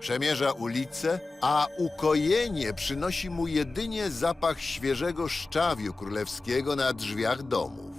Przemierza ulice, a ukojenie przynosi mu jedynie zapach świeżego szczawiu królewskiego na drzwiach domów.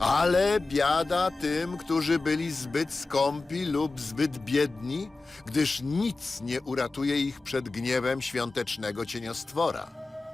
Ale biada tym, którzy byli zbyt skąpi lub zbyt biedni, gdyż nic nie uratuje ich przed gniewem świątecznego cieniostwora.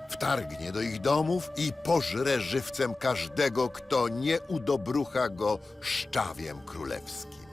Wtargnie do ich domów i pożre żywcem każdego, kto nie udobrucha go szczawiem królewskim.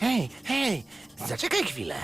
Hej, hej, zaczekaj chwilę.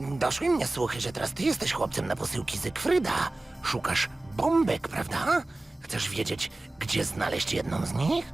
Doszły mnie słuchy, że teraz ty jesteś chłopcem na posyłki Zygfryda. Szukasz bombek, prawda? Chcesz wiedzieć, gdzie znaleźć jedną z nich?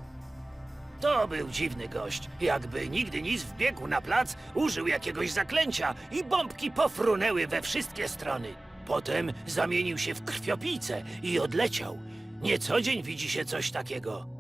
To był dziwny gość. Jakby nigdy nic wbiegł na plac, użył jakiegoś zaklęcia i bombki pofrunęły we wszystkie strony. Potem zamienił się w krwiopijcę i odleciał. Nie co dzień widzi się coś takiego.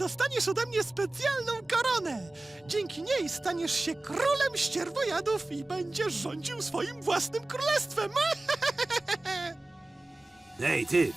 Dostaniesz ode mnie specjalną koronę. Dzięki niej staniesz się królem ścierwojadów i będziesz rządził swoim własnym królestwem. Ej, ty!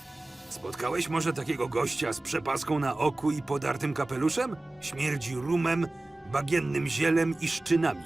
Spotkałeś może takiego gościa z przepaską na oku i podartym kapeluszem? Śmierdzi rumem, bagiennym zielem i szczynami.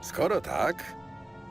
Skoro tak,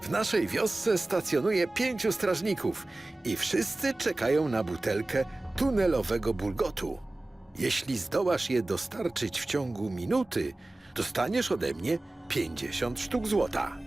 w naszej wiosce stacjonuje pięciu strażników i wszyscy czekają na butelkę tunelowego bulgotu. Jeśli zdołasz je dostarczyć w ciągu minuty, dostaniesz ode mnie 50 sztuk złota.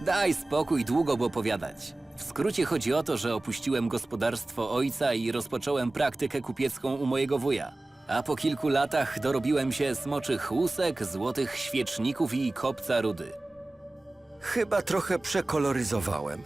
Daj spokój długo bo opowiadać. W skrócie chodzi o to, że opuściłem gospodarstwo ojca i rozpocząłem praktykę kupiecką u mojego wuja. A po kilku latach dorobiłem się smoczych łusek, złotych świeczników i kopca rudy. Chyba trochę przekoloryzowałem.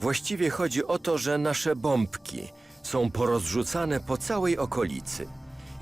Właściwie chodzi o to, że nasze bombki są porozrzucane po całej okolicy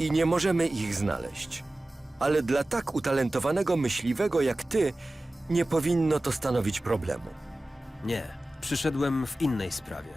i nie możemy ich znaleźć. Ale dla tak utalentowanego myśliwego jak ty nie powinno to stanowić problemu. Nie, przyszedłem w innej sprawie.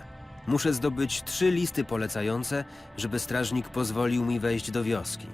Muszę zdobyć trzy listy polecające, żeby strażnik pozwolił mi wejść do wioski.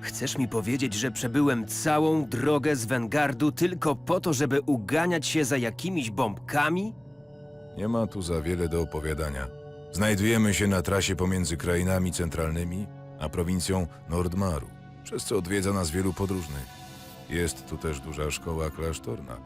Chcesz mi powiedzieć, że przebyłem całą drogę z Wengardu tylko po to, żeby uganiać się za jakimiś bombkami? Nie ma tu za wiele do opowiadania. Znajdujemy się na trasie pomiędzy krainami centralnymi a prowincją Nordmaru, przez co odwiedza nas wielu podróżnych. Jest tu też duża szkoła klasztorna,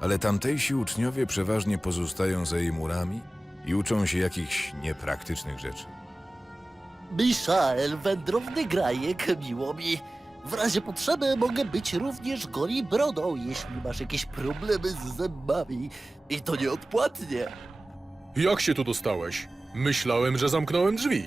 ale tamtejsi uczniowie przeważnie pozostają za jej murami i uczą się jakichś niepraktycznych rzeczy. Miszael, wędrowny grajek, miło mi. W razie potrzeby mogę być również goli brodą, jeśli masz jakieś problemy z zębami. I to nieodpłatnie. Jak się tu dostałeś? Myślałem, że zamknąłem drzwi.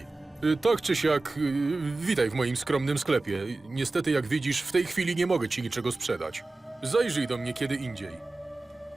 Tak czy siak, witaj w moim skromnym sklepie. Niestety, jak widzisz, w tej chwili nie mogę ci niczego sprzedać. Zajrzyj do mnie kiedy indziej.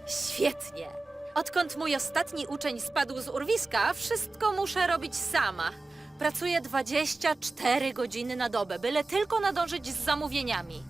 Świetnie. Odkąd mój ostatni uczeń spadł z urwiska, wszystko muszę robić sama. Pracuję 24 godziny na dobę, byle tylko nadążyć z zamówieniami.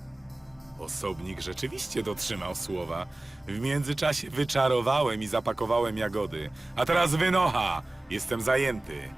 Osobnik rzeczywiście dotrzymał słowa. W międzyczasie wyczarowałem i zapakowałem jagody. A teraz wynocha! Jestem zajęty.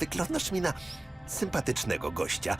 Wyglądasz mi na sympatycznego gościa,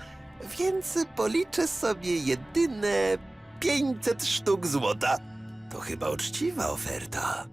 więc policzę sobie jedyne 500 sztuk złota. To chyba uczciwa oferta.